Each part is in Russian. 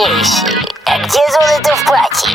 Милейший, а где золото в пати?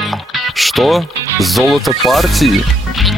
Что? Золото партии?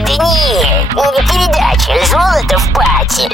Да нет, не передача «Золото в пати».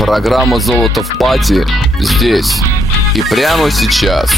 Программа «Золото в пати» здесь и прямо сейчас.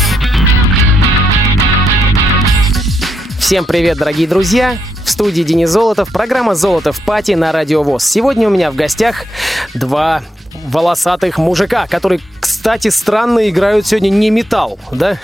Всем привет, дорогие друзья! В студии Денис Золотов, программа «Золото в пати» на Радио ВОЗ. Сегодня у меня в гостях два волосатых мужика, которые, кстати, странно играют сегодня не металл, да?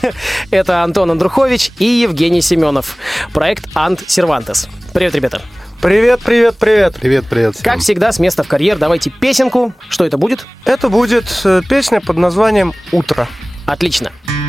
Это Антон Андрухович и Евгений Семенов. Проект «Ант Сервантес». Привет, ребята. Привет, привет, привет. Привет, привет. Как всегда, с места в карьер давайте песенку. Что это будет? Это будет э, песня под названием «Утро». Отлично. Утро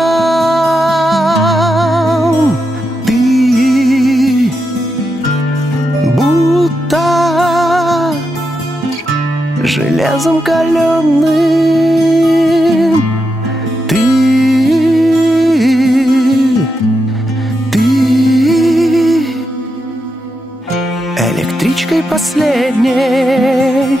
Электричкой последней.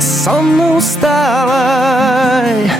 Сонно усталой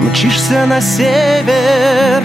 Мчишься на север.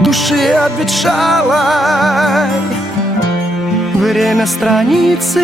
Души обветшалой. Время страницы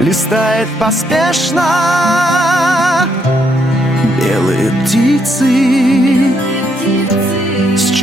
Листает поспешно. Белые птицы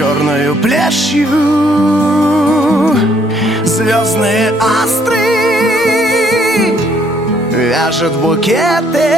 С черною плешью. Звездные астры Вяжет букеты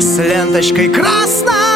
С ленточкой красной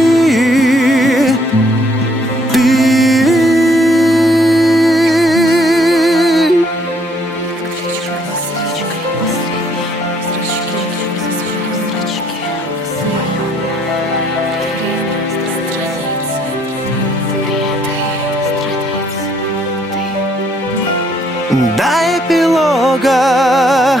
эпилога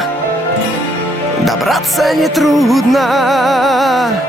Добраться нетрудно.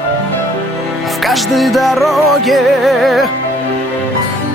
В каждой дороге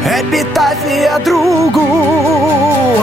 Эпитафия другу.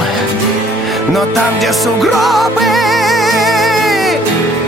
Но там, где сугробы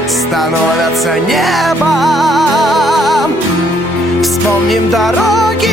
Становятся небом. Вспомним дороги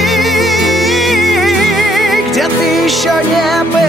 Где ты еще не был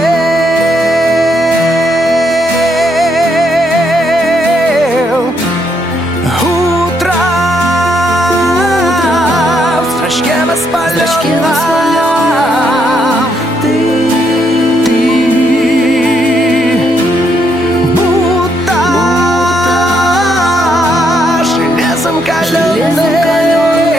зрачке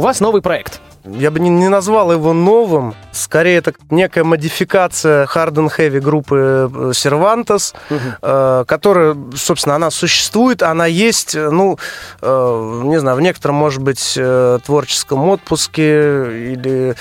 у вас новый проект. Я бы не, не назвал его новым. Скорее, это некая модификация Hard and Heavy группы э, Cervantes, э, которая, собственно, она существует, она есть, э, ну, э, не знаю, в некотором, может быть, э, творческом отпуске или,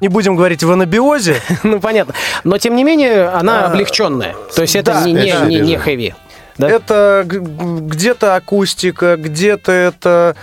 не будем говорить, в анабиозе. Ну, понятно. Но, тем не менее, она А, облегченная. То есть это не, не, это не, не свежее. хэви. Да? Это где-то акустика, где-то это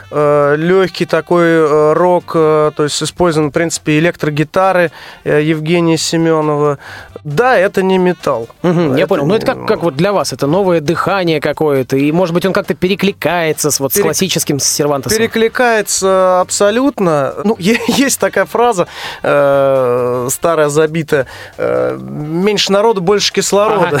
легкий такой э, рок, э, то есть использован, в принципе, электрогитары э, Евгения Семенова. Да, это не металл. Мгм, я понял. Ну, это как, как вот для вас, это новое дыхание какое-то, и, может быть, он как-то перекликается с, вот, с Перек- классическим Сервантесом. Перекликается абсолютно. Ну, есть такая фраза э, старая забитая: э, меньше народу, больше кислорода.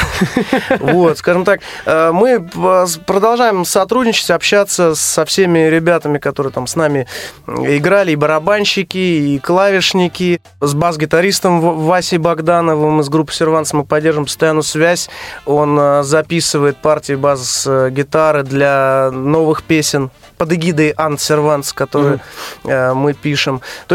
Вот, скажем так, э, мы э, с- продолжаем сотрудничать, общаться со всеми ребятами, которые там с нами играли, и барабанщики, и клавишники, с бас-гитаристом Васей Богдановым из группы Серванс мы поддерживаем постоянную связь. Он э, записывает партии бас-гитары для новых песен под эгидой Ант Серванс, которые э, мы пишем. То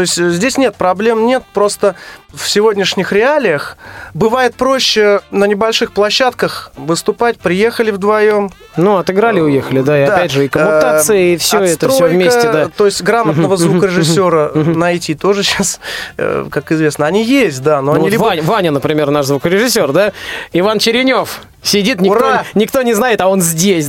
есть э, здесь нет проблем, нет, просто в сегодняшних реалиях бывает проще на небольших площадках выступать, приехали вдвоем. Ну, отыграли, уехали, да, и Да, опять же, и коммутации, и э, все это, все отстройка, вместе, да. То есть грамотного звукорежиссера найти тоже сейчас, э, как известно, они есть, да, но Ну, они вот либо... Ваня, Ваня, например, наш звукорежиссер, да? Иван Черенев сидит, никто, Ура! никто не знает, а он здесь,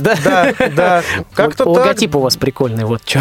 да? Да, да, как-то Вот так. Логотип у вас прикольный, вот что.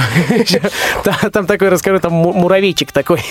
Там такой, расскажу, там му- муравейчик такой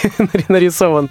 нарисован.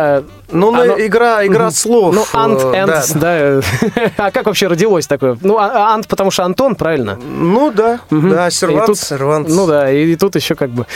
А, Ну, ну, Оно- игра, игра слов. Ну, Ант, э, Энт, да. да. А как вообще родилось такое? Ну, а- а Ант, потому что Антон, правильно? Ну, да, Мгм. да, сервант, тут- сервант. Ну да, и, и тут еще как бы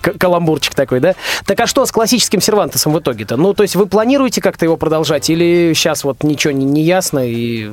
каламбурчик такой, да? Так а что с классическим сервантесом в итоге-то? Ну, то есть вы планируете как-то его продолжать или сейчас вот ничего не, не ясно и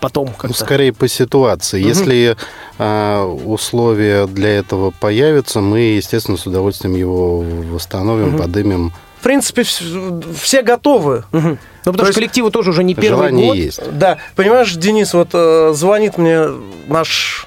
потом Ну, как-то... скорее по ситуации. Если а, условия для этого появятся, мы, естественно, с удовольствием его восстановим, подымем. В принципе, вс- все готовы. Мгм. Ну, потому что есть- коллективу тоже уже не первый Желание год. есть. Да, понимаешь, Денис, вот э, звонит мне наш,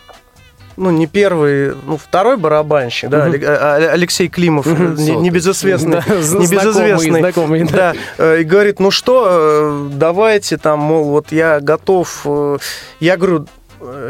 ну, не первый, ну, второй барабанщик, да, а- а- Алексей Климов, э, не- небезызвестный, Да, небезызвестный. знакомый, знакомый, да. да, э, и говорит, ну что, э, давайте там, мол, вот я готов. э, Я говорю,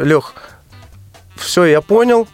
Лех, все, я понял,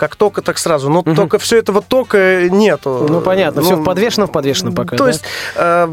как только, так сразу. Но только все этого тока нету. Ну, понятно, все Ну, в подвешенном, в подвешенном пока, То да? есть э,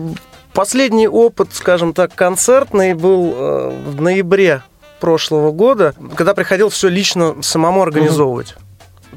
последний опыт, скажем так, концертный был э, в ноябре прошлого года, когда приходил все лично самому организовывать.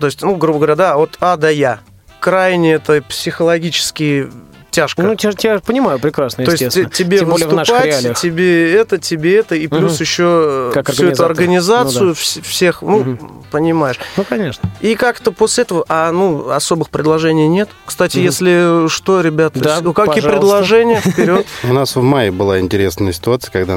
То есть, ну, грубо говоря, да, от А до Я. Крайне это психологически тяжко. Ну, я, я понимаю прекрасно, То есть естественно. те- тебе Тем более в наших выступать, реалиях. тебе это, тебе это, и плюс Мгм. еще Как всю эту организатор. организацию Ну да. вс- всех, ну, понимаешь. Ну, конечно. И как-то после этого, а ну особых предложений нет. Кстати, если что, ребята, Да, ну, какие пожалуйста. предложения вперед? У нас в мае была интересная ситуация, когда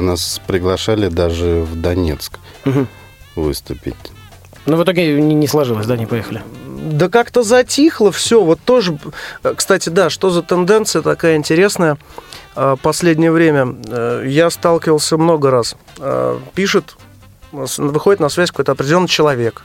нас приглашали даже в Донецк выступить. Но в итоге не сложилось, да, не поехали. Да как-то затихло все. Вот тоже, э, кстати, да, что за тенденция такая интересная э, последнее время? Э, Я сталкивался много раз. Э, Пишет, с- выходит на связь какой-то определенный человек.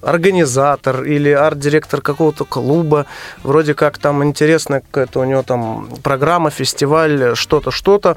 Организатор или арт-директор какого-то клуба, вроде как там интересная какая-то у него там программа, фестиваль, что-то, что-то.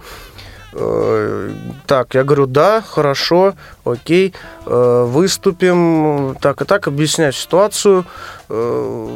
Э, Так, я говорю, да, хорошо, окей, э, выступим, так и так, объясняю ситуацию. Э,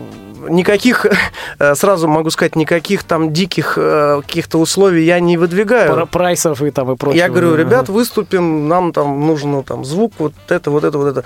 Никаких, сразу могу сказать, никаких там диких каких-то условий я не выдвигаю. Про прайсов и там и прочее. Я говорю, ребят, выступим, нам там нужно там звук, вот это, вот это, вот это.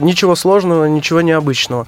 Ничего сложного, ничего необычного.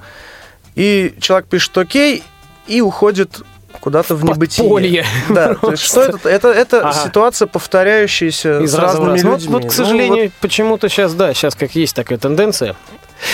И человек пишет окей и уходит куда-то в небытие. Подполье. Да, то есть что это? Это, это Ага. ситуация, повторяющаяся Из с разными раз. Ну, людьми. Вот, вот, к сожалению, почему-то сейчас, да, сейчас как есть такая тенденция.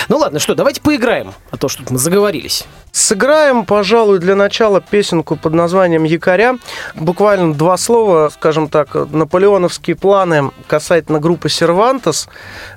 Ну ладно, что, давайте поиграем, а то что мы заговорились. Сыграем, пожалуй, для начала песенку под названием «Якоря». Буквально два слова, скажем так, наполеоновские планы касательно группы «Сервантес».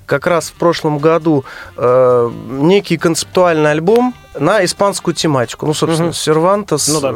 Как раз в прошлом году э, некий концептуальный альбом на испанскую тематику. Ну, собственно, Мгм. «Сервантес». Ну да.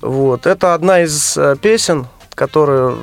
Вот. Это одна из э, песен, которая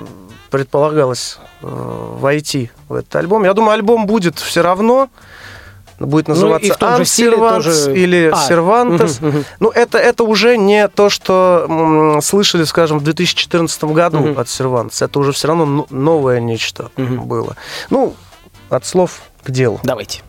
предполагалось э, войти в этот альбом. Я думаю, альбом будет все равно. будет Ну, называться стиле «Ансервантс» тоже- или А, «Сервантес». мгм, мгм. Ну, это, это уже не то, что м, слышали, скажем, в 2014 году Мгм. от «Сервантес». Это уже все равно ну- новое нечто Мгм. было. Ну, от слов к делу. Давайте.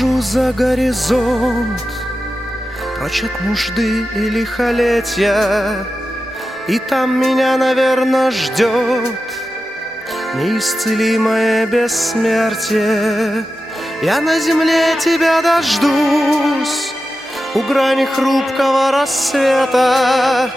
Ухожу за горизонт, прочь от нужды и лихолетия, И там меня, наверное, ждет неисцелимое бессмертие. Я на земле тебя дождусь у грани хрупкого рассвета,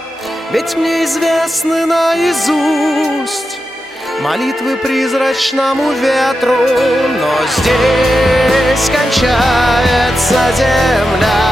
Ведь мне известны наизусть Молитвы призрачному ветру, но здесь кончается земля.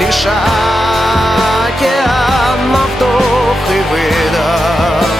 Лишь океан на вдох и выдох.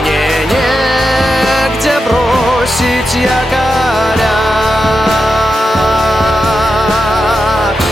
Мне негде бросить якоря.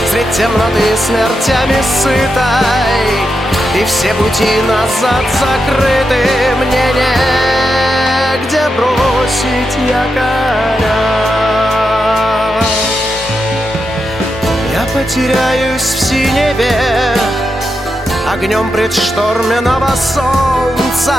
Средь темноты смертями сытой И все пути назад закрыты. Мне негде бросить якоря? Я потеряюсь в синеве Огнем предшторменного солнца.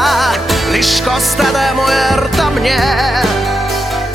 Лишь Коста де Муэрто мне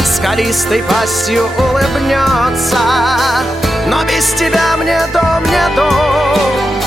Скалистой пастью улыбнется. Но без тебя мне дом не дом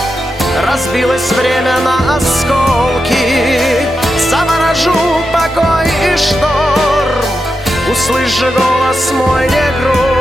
Разбилось время на осколки. Заворожу покой и шторм. Услышь же голос мой негромкий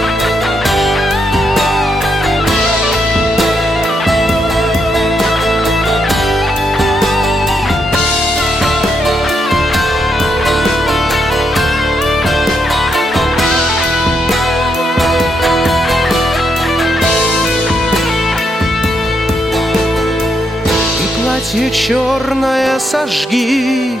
черное сожги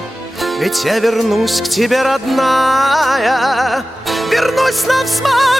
Ведь я вернусь к тебе, родная. Вернусь на взмах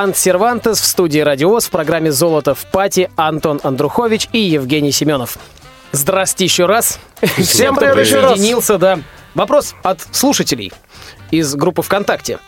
Ант Сервантес в студии «Радиоз» в программе «Золото в пати» Антон Андрухович и Евгений Семенов. Здрасте еще раз. Всем кто привет еще раз. присоединился, да. Вопрос от слушателей из группы ВКонтакте.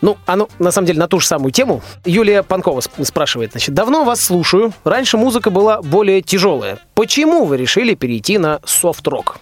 Ну, оно, на самом деле, на ту же самую тему. Юлия Панкова сп- спрашивает, значит, давно вас слушаю. Раньше музыка была более тяжелая. Почему вы решили перейти на софт-рок?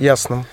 Ясно.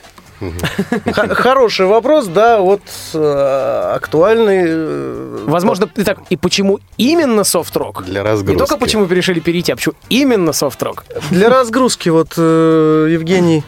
Хороший вопрос, да, вот э, актуальный. э, Возможно, и так, и почему именно софт-рок? Для Не разгрузки. только почему вы решили перейти, а почему именно софт-рок? Для разгрузки, вот э, Евгений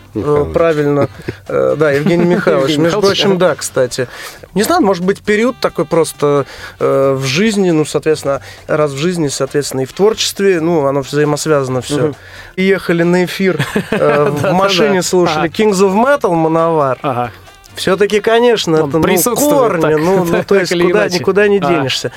правильно, да, Евгений Михайлович, между прочим, да, кстати. Не знаю, может быть, период такой просто в жизни, ну, соответственно, раз в жизни, соответственно, и в творчестве, ну, оно взаимосвязано все. И ехали на эфир, в машине слушали. Kings of Metal, Мановар. Ага. Все-таки, конечно, Он это ну, корни, так- ну, ну, так то есть куда, иначе. никуда не А. денешься.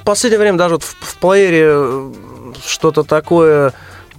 В последнее время даже вот в, в плеере э, что-то такое,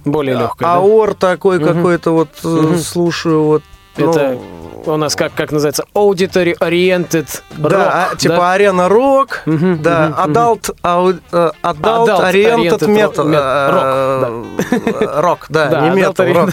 Более легкое. да? аор такой какой-то вот э, слушаю, вот. ну, Это у нас как, как называется? Auditory Oriented Rock. да, а, типа арена рок, Мгм, да, мгм, adult, ау- э, adult, Adult oriented oriented metal, ro- э, рок, да, Да, не рок.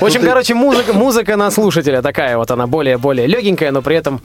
В общем, короче, музыка, музыка на слушателя такая вот, она более-более легенькая, но при этом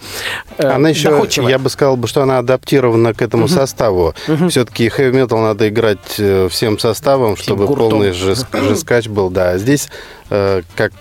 э, Она еще, я бы сказал, бы, что она адаптирована к этому составу. Все-таки хэви-метал надо играть э, всем составом, чтобы полный жесткач был. Да, а здесь, как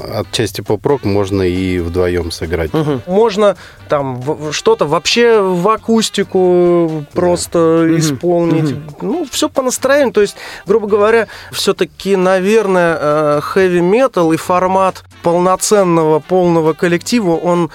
отчасти поп-рок, можно и вдвоем сыграть. Можно там что-то вообще в акустику просто исполнить. Ну, все по настроению. То есть, грубо говоря, все-таки, наверное, хэви-метал и формат полноценного, полного коллектива, он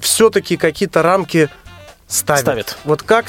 все-таки какие-то рамки ставит. Ставит. Вот как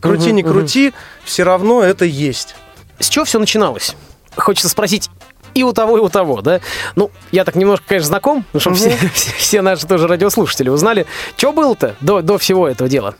крути, Мгм, не крути, все равно это есть. С чего все начиналось? Хочется спросить и у того, и у того, да? Ну, я так немножко, конечно, знаком, ну, чтобы все, все- все наши тоже радиослушатели узнали. Что было-то до, до всего этого дела?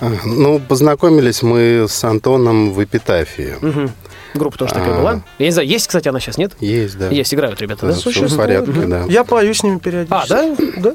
А, Ну, познакомились мы с Антоном в «Эпитафии». Мгм. Группа тоже такая А. была. Я не знаю, есть, кстати, она сейчас, нет? Есть, да. Есть, играют ребята, да? Да, всё в порядке, да. Я пою с ними периодически. А, да? Да.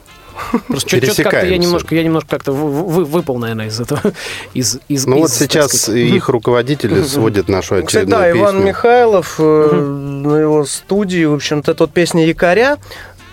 Просто чё-то как-то я немножко, я немножко как-то вы- вы- выпал, наверное, из этого. Из, из, Ну вот из, так сейчас сказать, их руководители сводят нашу Кстати, очередную да, Иван песню. Михайлов э, на его студии, в общем-то, это вот песня «Якоря»,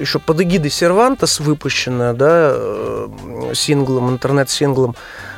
еще под эгидой Сервантес выпущенная, да, э, синглом, интернет-синглом.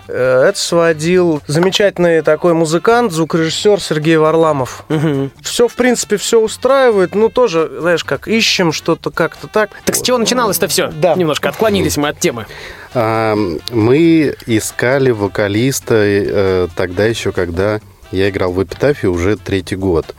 Э, Это сводил замечательный такой музыкант, звукорежиссер Сергей Варламов. Мгм. Все, в принципе, все устраивает, ну, тоже, знаешь, как ищем что-то как-то так. Так с чего начиналось-то все? Да. Немножко отклонились мы от темы. А, Мы искали вокалиста э, тогда еще, когда я играл в «Эпитафии» уже третий год.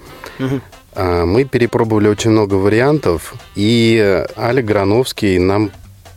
А, Мы перепробовали очень много вариантов, и Алик Грановский нам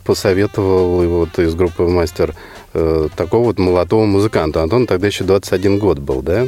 посоветовал его вот из группы «Мастер» э, такого вот молодого музыканта. Антон тогда еще 21 год был, да?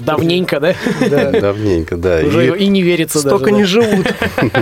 Давненько, да? Давненько, да. Уже И- не верится даже. Столько не живут.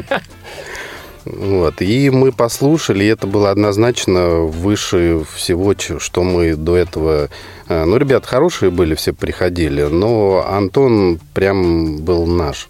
Вот. И мы послушали, и это было однозначно выше всего, что мы до этого... э, Ну, ребят хорошие были, все приходили, но Антон прям был наш.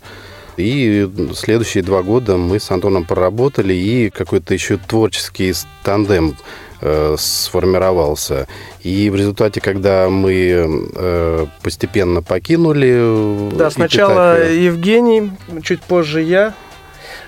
И следующие два года мы с Антоном проработали, и какой-то еще творческий тандем э, сформировался. И в результате, когда мы э, постепенно покинули... Да, сначала «Эпитафию», Евгений, чуть позже я.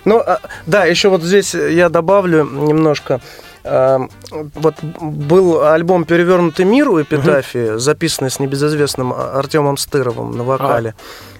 Ну, а, да, еще вот здесь я добавлю немножко. А, Вот был альбом «Перевернутый мир» у Эпитафии, записанный с небезызвестным Артемом Стыровым на вокале.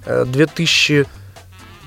Э, 2000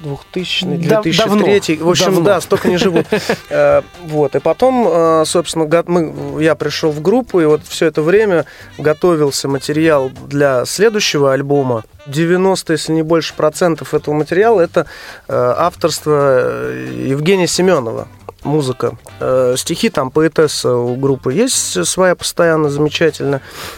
2000 Да- 2003 давно, в общем давно. да столько не живут. Э, вот и потом э, собственно мы я пришел в группу и вот все это время готовился материал для следующего альбома. 90 если не больше процентов этого материала это э, авторство Евгения Семенова музыка. Э, стихи там поэтесса у группы есть своя постоянно замечательно.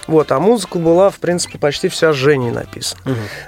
Вот, а музыка была, в принципе, почти вся Женей написана.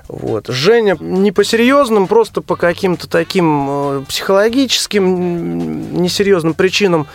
Вот. Женя не по серьезным, просто по каким-то таким э, психологическим, несерьезным причинам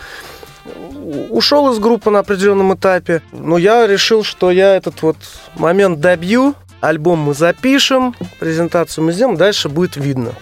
ушел из группы на определенном этапе. Но я решил, что я этот вот момент добью, альбом мы запишем, презентацию мы сделаем, дальше будет видно.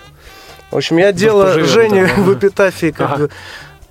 В общем, я дело тогда. в эпитафии как Ага.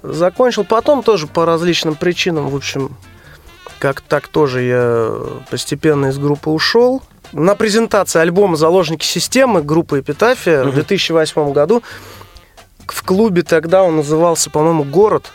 бы закончил. Потом тоже по различным причинам, в общем, как так тоже я постепенно из группы ушел. На презентации альбома «Заложники системы» группы «Эпитафия» в 2008 году в клубе тогда он назывался, по-моему, «Город».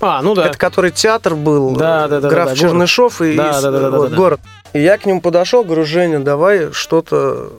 А, ну да. Это который театр был, Да, да, да, граф да, да, Чернышов и Да, и да, да, да, да, вот, да. город. И я к нему подошел, говорю, Женя, давай что-то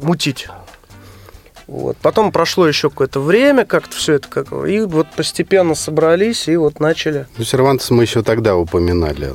мутить. Вот. Потом прошло еще какое-то время, как-то все это как и вот постепенно собрались и вот начали. Ну, Сервантес мы еще тогда упоминали.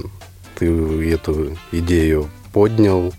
Ты эту идею поднял.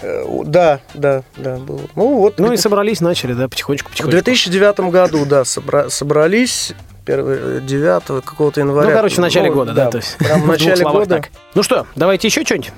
Э, Да, да, да, было. Ну вот. Ну и в собрались, начали, да, потихонечку, в потихонечку. 2009 году, да, собра- собрались 9 какого-то января. Ну, короче, в начале Ну, года, да. то есть прям в начале словах года. так. Ну что, давайте еще что-нибудь.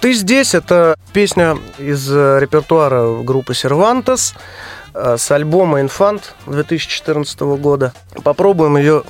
Ты здесь это песня из э, репертуара группы Сервантес э, с альбома Инфант 2014 года. Попробуем ее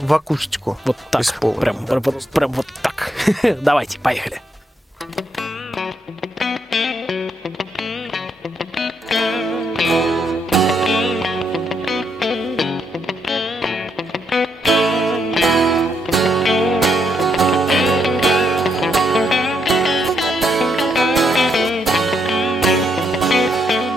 в акустику. Вот так. Исполним, Прям, да, прям, вот- прям вот так. Давайте, поехали. Ты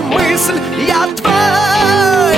мысль Я твой.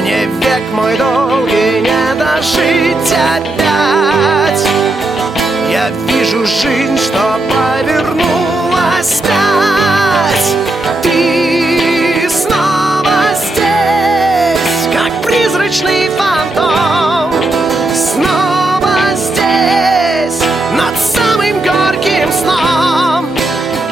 Мне век мой долгий не дожить опять. Я вижу жизнь, что повернулась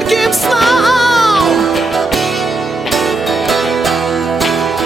сладким сном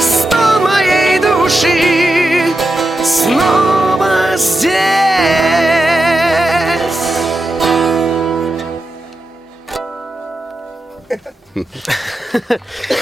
Стон моей души снова здесь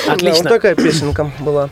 Да, Отлично. вот такая песенка была.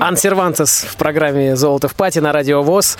Ан Сервантес в программе «Золото в пати» на Радио ВОЗ.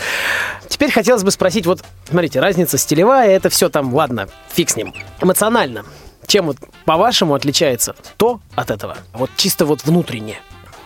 Теперь хотелось бы спросить, вот, смотрите, разница стилевая, это все там, ладно, фиг с ним. Эмоционально. Чем вот, по-вашему, отличается то от этого? Вот чисто вот внутренне.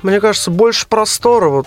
Мне кажется, больше простора вот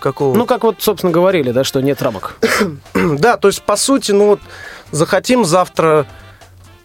какого. Ну, как вот, собственно, говорили, да, что нет рамок. Да, то есть, по сути, ну вот захотим завтра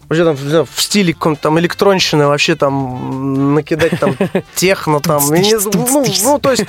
вообще там в стиле каком-то там электронщины вообще там накидать там техно там. ну, ну, то есть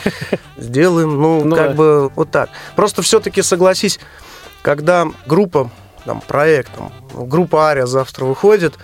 сделаем, ну, Ну как да. бы вот так. Просто все-таки согласись, когда группа, там, проект, там, группа Ария завтра выходит,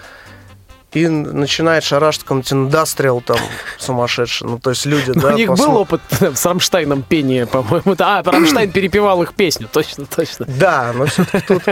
и начинает шарашить какой-нибудь индастриал там сумасшедший. Ну, то есть люди, Ну, да, У них посмо- был опыт с Рамштайном пения, по-моему. А, Рамштайн перепевал их песню, точно, точно. Да, но все-таки тут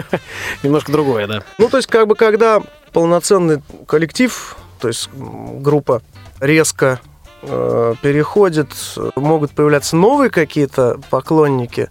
Немножко другое, да. Ну, то есть, как бы, когда полноценный коллектив, то есть группа резко э, переходит, могут появляться новые какие-то поклонники,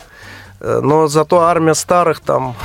э, но зато армия старых там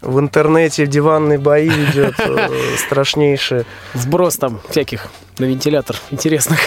в интернете диванные бои ведет э, страшнейшие. Вброс там всяких на вентилятор интересных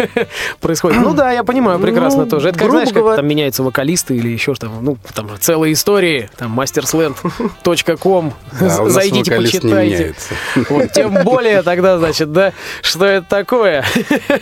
происходит. Ну да, я понимаю прекрасно Ну, тоже. Это как, знаешь, как говоря- там меняются вокалисты или еще что-то. Ну, там же целые истории. Там mastersland.com. Да, Зайдите, почитайте. Вот, тем более тогда, значит, да, что это такое.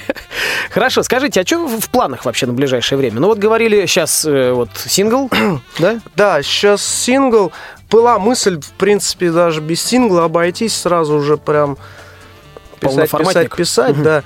Хорошо, скажите, а что в планах вообще на ближайшее время? Ну вот говорили сейчас вот сингл, да? Да, сейчас сингл. Была мысль, в принципе, даже без сингла обойтись сразу уже прям писать, писать, писать, да.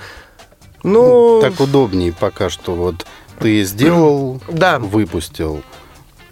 Ну, Так удобнее пока что. Вот ты сделал, Да. выпустил.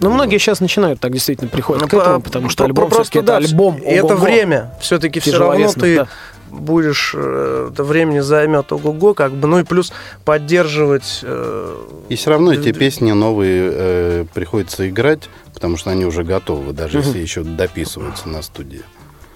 Ну, многие сейчас начинают так действительно приходят к Ну, этому, по- потому что по- альбом просто, это да, альбом. Это ого-го. время. Все-таки все равно ты да. будешь, э, это времени займет ого-го, как бы, ну и плюс поддерживать. э, И все равно эти песни новые э, приходится играть, потому что они уже готовы, даже если еще дописываются на студии.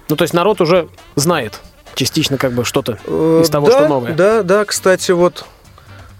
Ну, то есть народ уже знает частично как бы что-то э, из того, да, что новое. Да, да, кстати, вот,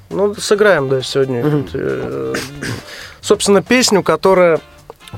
ну, сыграем, да, сегодня. Собственно, песню, которая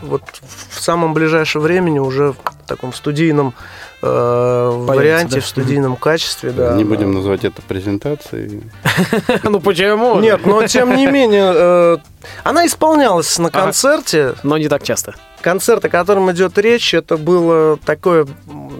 вот в самом ближайшем времени уже в таком студийном э, варианте, да. в студийном качестве, да. Не она- будем называть это презентацией. Ну, почему? Нет, но тем не менее, э, она исполнялась на концерте. Но не так часто. Концерт, о котором идет речь, это было такое,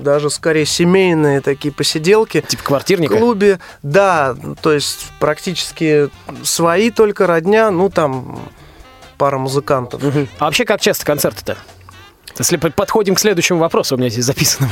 даже скорее семейные такие посиделки. Типа В квартирника. клубе, да, то есть практически свои только родня, ну там пара музыкантов. Мгм. А вообще как часто концерты-то? Если по- подходим к следующему вопросу, у меня здесь записано.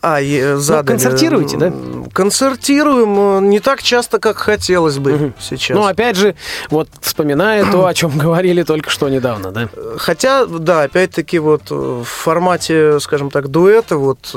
А, э, задали. концертируете, да? Концертируем э, не так часто, как хотелось бы сейчас. Ну, опять же, вот вспоминая то, о чем говорили только что недавно, да? Хотя, да, опять-таки вот э, в формате, скажем так, дуэта вот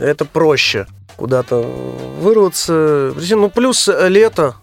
это проще куда-то вырваться. Ну, плюс лето.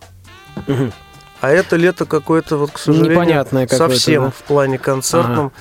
Мгм. А это лето какое-то, вот, к сожалению, Непонятное совсем да? в плане концертном.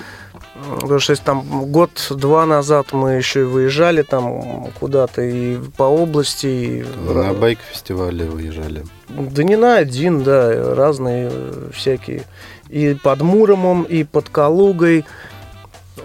Потому что если там год-два назад мы еще и выезжали там куда-то и по области, и На байк-фестивале выезжали. да не на один, да, разные всякие. И под Муромом, и под Калугой.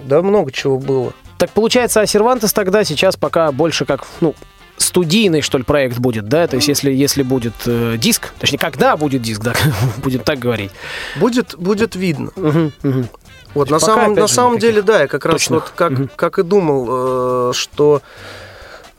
Да, много чего было. Так получается, а Сервантес тогда сейчас пока больше как, ну, студийный, что ли, проект будет, да? То есть, если, если будет э, диск, точнее, когда будет диск, да, будем так говорить. Будет, будет видно. Мгм, мгм. Вот на пока, самом, на самом деле, да, я как раз точных. вот как, Мгм. как и думал, э, что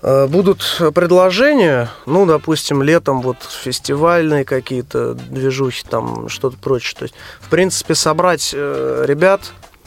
э, будут предложения, ну, допустим, летом вот фестивальные какие-то движухи, там что-то прочее. То есть, в принципе, собрать э, ребят,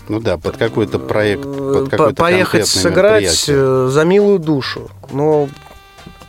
Ну да, под какой-то проект, э, под по- какой-то поехать сыграть э, за милую душу. Но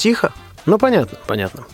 тихо. Ну, понятно, понятно.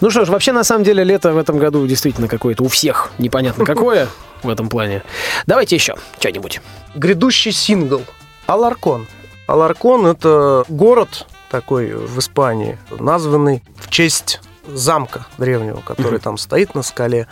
Ну что ж, вообще, на самом деле, лето в этом году действительно какое-то у всех непонятно какое в этом плане. Давайте еще что-нибудь. Грядущий сингл Аларкон. Аларкон – это город такой в Испании, названный в честь замка древнего, который там стоит на скале.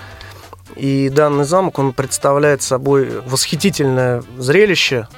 И данный замок, он представляет собой восхитительное зрелище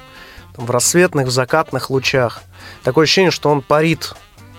в рассветных, в закатных лучах. Такое ощущение, что он парит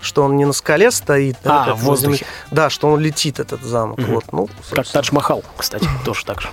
что он не на скале стоит. да, А, в воздухе. земле. Да, что он летит, этот замок. Вот, ну, Как Тадж-Махал, кстати, тоже так же.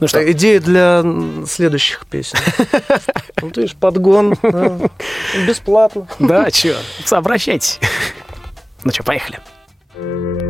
Ну что, Идея для следующих песен. Ну, ты видишь, подгон. Бесплатно. да, чё, обращайтесь. Ну что, поехали. Там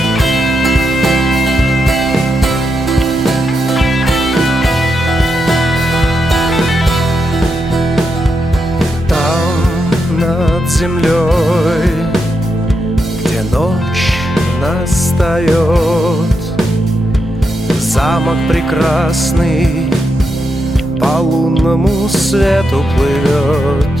лунному свету плывет.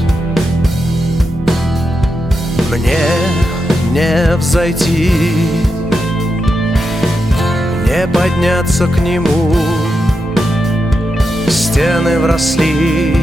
Мне не взойти, не подняться к нему, стены вросли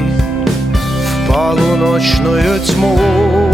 в полуночную тьму.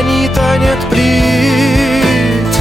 Нет гранита, нет плит.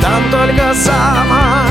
Там только замок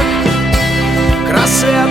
к рассвету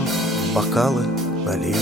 в бокалы нальет.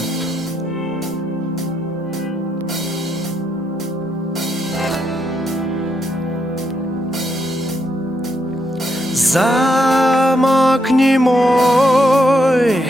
Замок не мой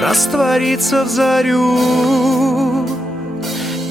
Растворится в зарю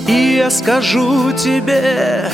И я скажу тебе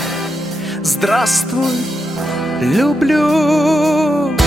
Здравствуй, люблю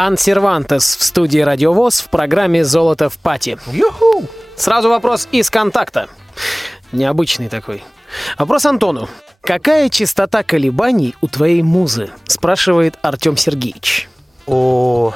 Ан Сервантес в студии Радиовоз в программе «Золото в пати». Юху! Сразу вопрос из контакта. Необычный такой. Вопрос Антону. Какая частота колебаний у твоей музы? Спрашивает Артем Сергеевич. О,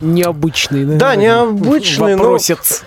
Необычный, Да, необычный, но- Вопросец.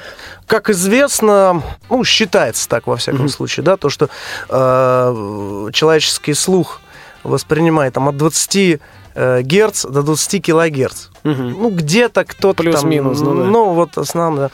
как известно, ну, считается так, во всяком случае, да, то, что э, человеческий слух воспринимает там от 20 э, герц до 20 килогерц. Мгм. Ну, где-то кто-то там... Плюс-минус, ну да. Ну, вот основное.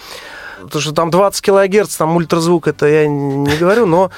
То, что там 20 килогерц, там ультразвук, это я не говорю, но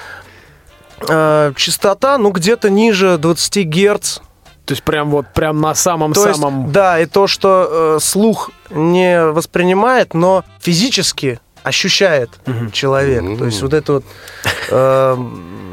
э, частота, ну, где-то ниже 20 герц. То есть прям вот прям на То есть, самом-самом... да, и то, что э, слух не воспринимает, но физически ощущает человек. Мгм. То есть вот это вот э,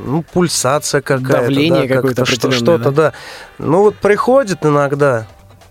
ну, пульсация какая-то. Давление да, какое-то что- определенное, Что-то, да. Ну вот приходит иногда.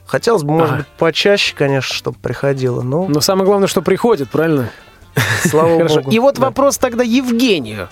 Хотелось бы, может Ага. быть, почаще, конечно, чтобы приходило. Но, Но самое главное, что приходит, правильно? слава Хорошо. богу. И вот да. вопрос тогда Евгению.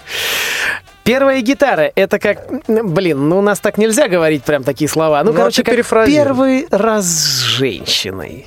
Первая гитара, это как... Блин, ну у нас так нельзя говорить прям такие слова. Ну, Ну, а короче, как первый раз с женщиной.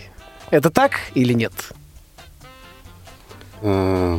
Это так или нет? Э,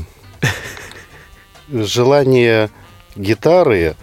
Желание гитары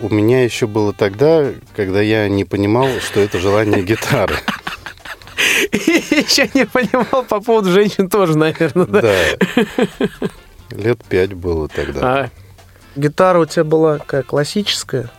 у меня еще было тогда, когда я не понимал, что это желание гитары. Еще не понимал по поводу женщин тоже, наверное, да? Да. Лет пять было тогда. А, Гитара у тебя была какая, классическая?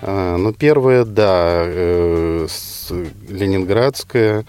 А, ну, первая, да, э, с- ленинградская,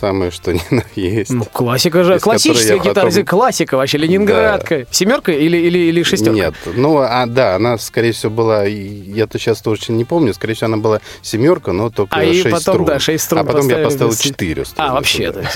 самое что ни на есть. ну, классика же, классическая гитара, потом- классика вообще, ленинградка. Семерка или, или, или шестерка? Нет, ну, а, да, она, скорее всего, была, и я-то сейчас точно не помню, скорее всего, она была семерка, но только А и шесть потом, струн. да, шесть струн А потом я поставил да, четыре струны. А, вообще, туда.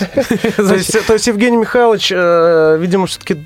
то есть... Евгений Михайлович, э, видимо, все-таки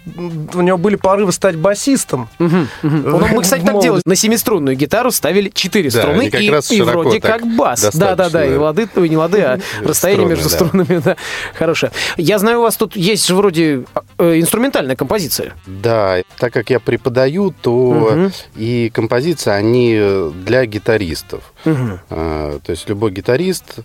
у него были порывы стать басистом. Ну, мы, кстати, так делали. На семиструнную гитару ставили четыре Да, струны и, и вроде так как бас. Да-да-да, и да. лады, ой, не лады, а расстояние между да. Струнами, да, хорошее. Я знаю, у вас тут есть же вроде э, инструментальная композиция. Да, так как я преподаю, то Мгм. и композиции, они для гитаристов. А, То есть любой гитарист,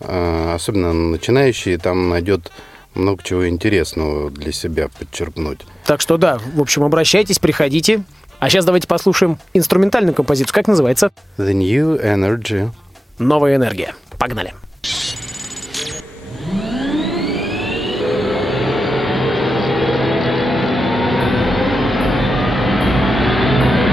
а, особенно начинающий, там найдет много чего интересного для себя подчеркнуть. Так что да, в общем, обращайтесь, приходите. А сейчас давайте послушаем инструментальную композицию. Как называется? The New Energy. Новая энергия. Погнали.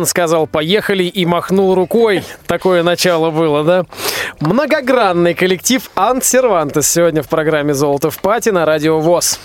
Он сказал «поехали» и махнул рукой. Такое начало было, да? Многогранный коллектив Ант Сервантес сегодня в программе «Золото в пати» на Радио ВОЗ.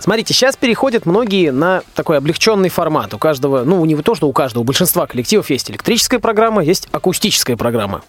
Смотрите, сейчас переходят многие на такой облегченный формат. У каждого, ну, не то, что у каждого, у большинства коллективов есть электрическая программа, есть акустическая программа.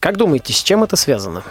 Как думаете, с чем это связано?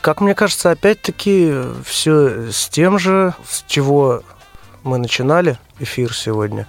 Как мне кажется, опять-таки все с тем же, с чего мы начинали эфир сегодня.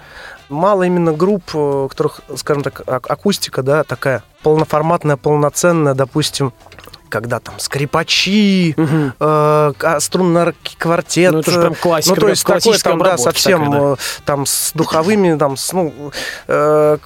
Мало именно групп, э, у которых, скажем так, ак- акустика, да, такая полноформатная, полноценная, допустим, когда там скрипачи, Мгм. э, к- струнный квартет. Ну, это же прям классика, Ну, то есть классическая там, да, совсем такая, да. э, там с духовыми, там, с, ну, э,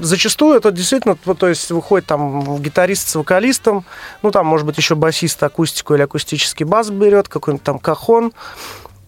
зачастую это действительно, то есть выходит там гитарист с вокалистом, ну, там, может быть, еще басист акустику или акустический бас берет, какой-нибудь там кахон,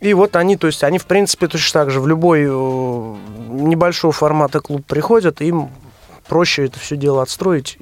и вот они, то есть они, в принципе, точно так же в любой э, небольшого формата клуб приходят, им проще это все дело отстроить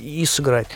и, и сыграть.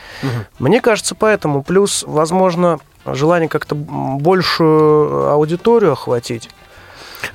Мне кажется, поэтому. Плюс, возможно, желание как-то большую аудиторию охватить.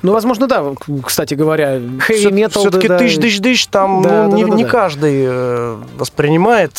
Ну, возможно, да. Кстати говоря, хэви метал. Все-таки да, тыщ-дыщ-дыщ там Да, ну, да, не, да, да, не да. каждый э, воспринимает.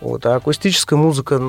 Вот, а акустическая музыка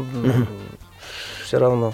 все равно.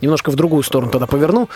Немножко в другую сторону тогда поверну.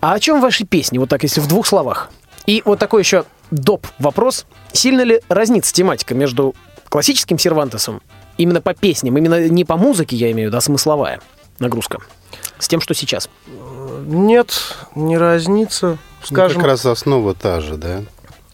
А о чем ваши песни, вот так, если в двух словах? И вот такой еще доп. вопрос. Сильно ли разнится тематика между классическим сервантесом, именно по песням, именно не по музыке, я имею в виду, а смысловая нагрузка, с тем, что сейчас? Нет, не разнится. Ну, Скажем, как раз основа та же, да?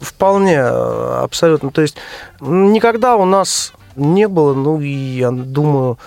Вполне, э, абсолютно. То есть никогда у нас не было, ну и я думаю,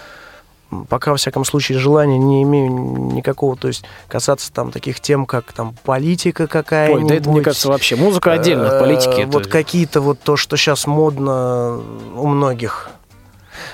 пока, во всяком случае, желания не имею никакого, то есть касаться там таких тем, как там политика какая-нибудь. Ой, да это, мне кажется, вообще музыка отдельно от политики. Э, это- Вот какие-то вот то, что сейчас модно у многих.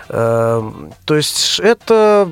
Э, То есть это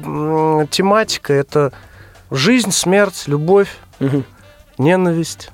тематика, это жизнь, смерть, любовь, ненависть,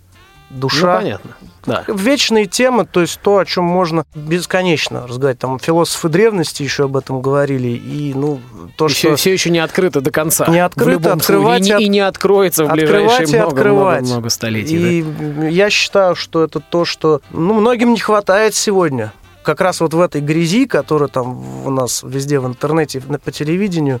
Ну, душа. понятно. Да. Вечные темы, то есть то, о чем можно бесконечно разговаривать. Там философы древности еще об этом говорили. И, ну, то, Еще, что... все еще не открыто до конца. Не открыто, открывать случае. И, не- и не откроется в ближайшие открывать и много, открывать. много, много столетий. да. И я считаю, что это то, что ну, многим не хватает сегодня. Как раз вот в этой грязи, которая там у нас везде в интернете, по телевидению,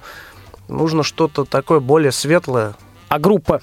нужно что-то такое более светлое. А группа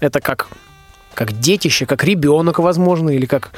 это как? Как детище, как ребенок, возможно, или как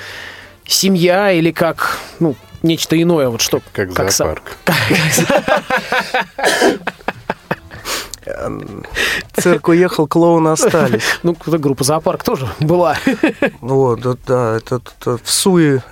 семья, или как ну, нечто иное. Вот что? Как, са- зоопарк. Цирк уехал, клоуны остались. Ну, группа зоопарк тоже была. Вот, да, да, это, это в суе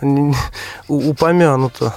упомянуто.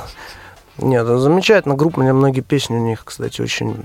Нет, это замечательно. Группа, мне многие песни у них, кстати, очень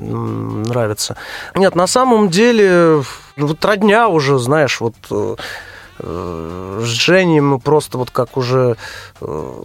нравятся. Нет, на самом деле, ну, вот родня уже, знаешь, вот э, с Женей мы просто вот как уже э,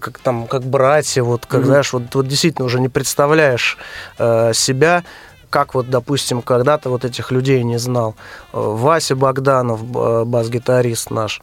как там как братья, вот как Мгм. знаешь, вот, вот действительно уже не представляешь э, себя, как вот, допустим, когда-то вот этих людей не знал. Э, Вася Богданов, б- бас-гитарист наш.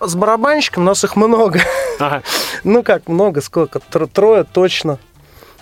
С барабанщиком у нас их много. Ага. Ну как много, сколько? Тро- Трое точно.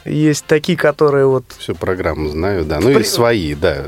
Есть такие, которые вот Всю программу знаю, да. Ну и свои, да.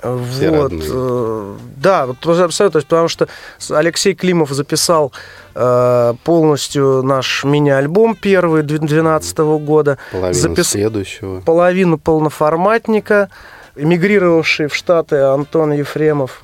Все вот, родные. э, да, вот тоже абсолютно, то есть, потому что Алексей Климов записал э, полностью наш мини-альбом первый 2012 года, Половину запис- следующего. половину полноформатника, эмигрировавший в Штаты Антон Ефремов,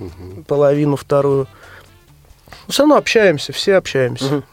половину вторую. Но все равно общаемся, все общаемся. Мгм.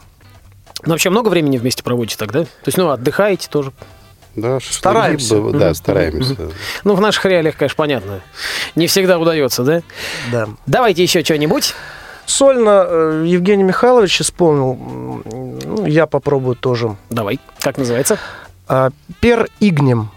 Ну, вообще много времени вместе проводите тогда? То есть, ну, отдыхаете тоже? Да, Стараемся. что-либо, Да, стараемся. Ну, в наших реалиях, конечно, понятно. Не всегда удается, да? Да. Давайте еще что-нибудь. Сольно э, Евгений Михайлович исполнил, ну, я попробую тоже. Давай. Как называется? А, Пер игнем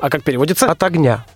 А как переводится? от огня.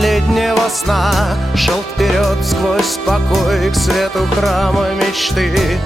Последнего сна Шел вперед сквозь покой к свету храма мечты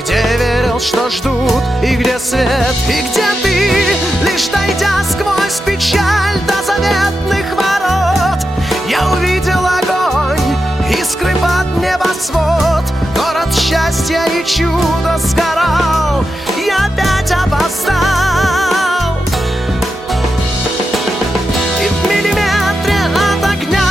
Где верил, что ждут, и где свет, и где ты Лишь дойдя сквозь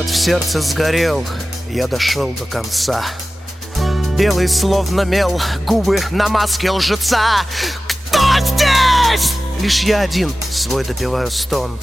Город в сердце сгорел, я дошел до конца. Белый словно мел, губы на маске лжеца. Кто здесь? Лишь я один свой допиваю стон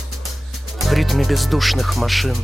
В ритме бездушных машин.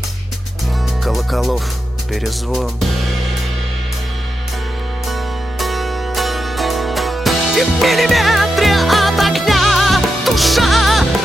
Колоколов перезвон. И в миллиметре от огня душа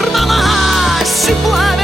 рвалась и плавилась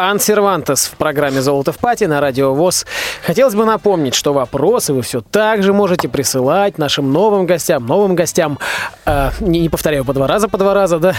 Ан Сервантес в программе «Золото в пати» на Радио ВОЗ. Хотелось бы напомнить, что вопросы вы все так же можете присылать нашим новым гостям, новым гостям, э, не, не повторяю, по два раза, по два раза, да,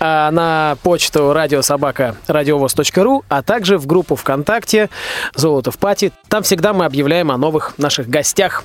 А, на почту радиособака радиовоз.ру, а также в группу ВКонтакте «Золото в пати». Там всегда мы объявляем о новых наших гостях.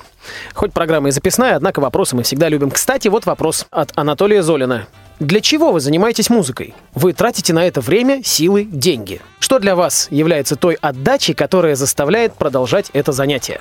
Хоть программа и записная, однако вопросы мы всегда любим. Кстати, вот вопрос от Анатолия Золина. Для чего вы занимаетесь музыкой? Вы тратите на это время, силы, деньги. Что для вас является той отдачей, которая заставляет продолжать это занятие?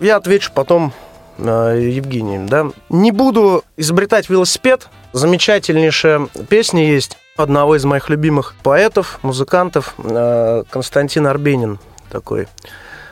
Я отвечу потом э, Евгении, да. Не буду изобретать велосипед. Замечательнейшая песня есть одного из моих любимых поэтов, музыкантов, э, Константин Арбенин такой.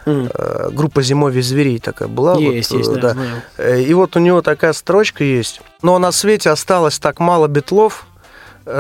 Э, Группа «Зимовье зверей» такая была. вот, Есть, есть, э, да, знаю. Э, И вот у него такая строчка есть. Но на свете осталось так мало битлов,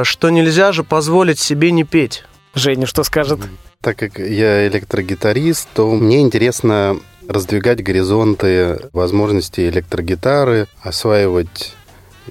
что нельзя же позволить себе не петь. Женя, что скажет? Так как я электрогитарист, то мне интересно раздвигать горизонты возможностей электрогитары, осваивать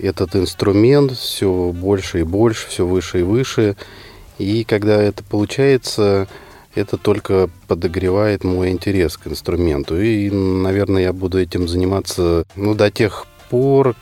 этот инструмент все больше и больше, все выше и выше. И когда это получается, это только подогревает мой интерес к инструменту. И, наверное, я буду этим заниматься ну, до тех пор,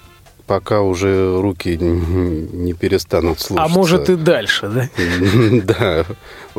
пока уже руки не перестанут слушаться. А может и дальше, да? Да,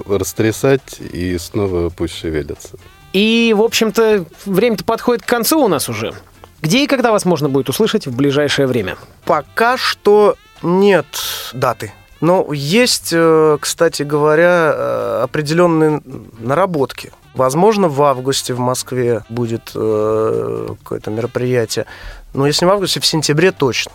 растрясать и снова пусть шевелятся. И, в общем-то, время-то подходит к концу у нас уже. Где и когда вас можно будет услышать в ближайшее время? Пока что нет даты. Но есть, э, кстати говоря, э, определенные наработки. Возможно, в августе в Москве будет э, какое-то мероприятие. Но если не в августе, в сентябре точно.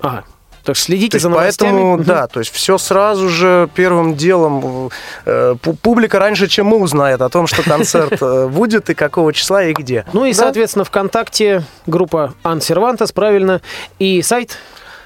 Ага. Так следите То за новостями. поэтому, Мгм. да, то есть все сразу же первым делом э, пу- публика раньше, чем мы узнает о том, что концерт будет и какого числа и где. Ну и, Да. соответственно, ВКонтакте группа Ансервантас, правильно, и сайт.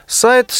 сайт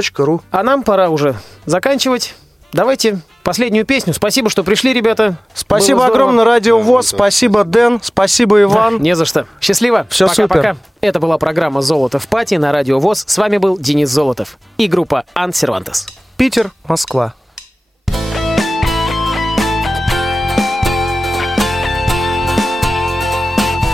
cervantes-band.ru. А нам пора уже заканчивать. Давайте последнюю песню. Спасибо, что пришли, ребята. Спасибо Было здорово. огромное, Радио ВОЗ, спасибо, Дэн, спасибо, Иван. Не за что. Счастливо. Всё Пока-пока. супер. Это была программа «Золото в пати» на Радио ВОЗ. С вами был Денис Золотов и группа Ансервантас. Питер, Москва.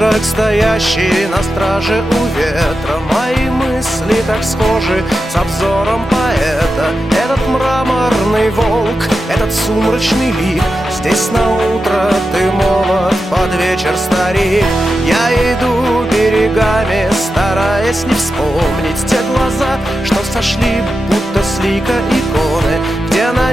Город-призрак, стоящий на страже у ветра. Мои мысли так схожи с обзором поэта. Этот мраморный волк, этот сумрачный лик. Здесь на утро ты молод, под вечер старик Я иду берегами, стараясь не вспомнить Те глаза, что сошли, будто с лика иконы На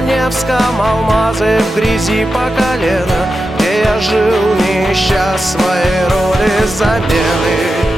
Невском алмазы в грязи по колено Где я жил, не ища своей роли замены.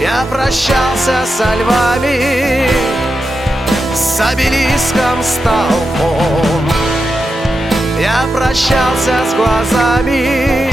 Я прощался со львами, с обелиском столбом. Я прощался с глазами,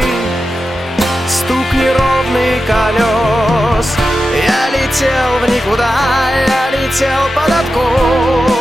стук неровный колес. Я летел в никуда, я летел под откос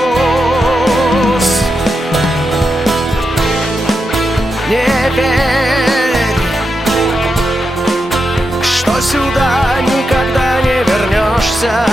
сюда никогда не вернешься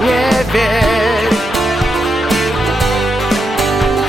Не верь,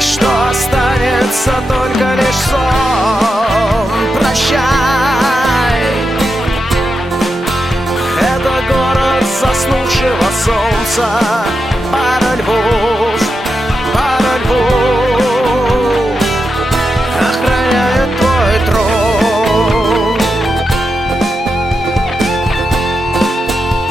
что останется только лишь сон. Прощай, это город заснувшего солнца Пара львов,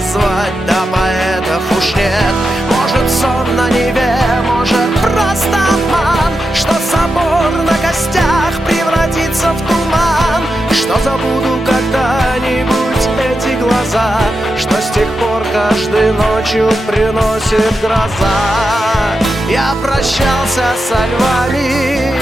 поэту воззвать, да поэтов уж нет. Может сон на Неве, может просто обман Что собор на костях превратится в туман. Что забуду когда-нибудь эти глаза Что с тех пор каждой ночью приносит гроза. Я прощался со львами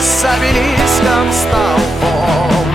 С обелиском столбом. Я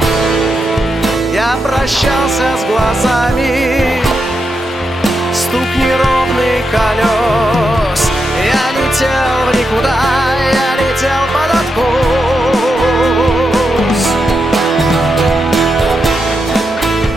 прощался с глазами. Стук неровный колес. Я летел в никуда Я летел под откос.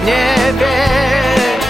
Не верь,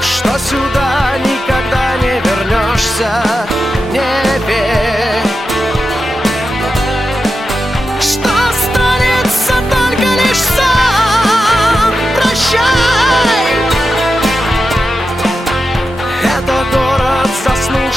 что сюда никогда не вернешься.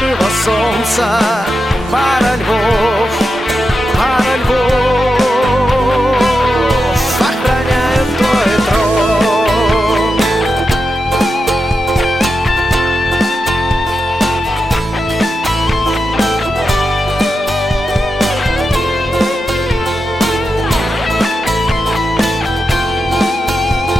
Заснувшего солнца. Пара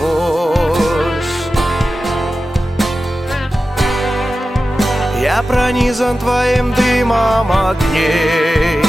насквозь Я пронизан твоим дымом огней.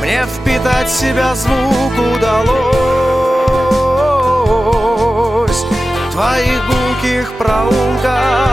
Мне впитать себя звук удалось. Твоих гулких проулках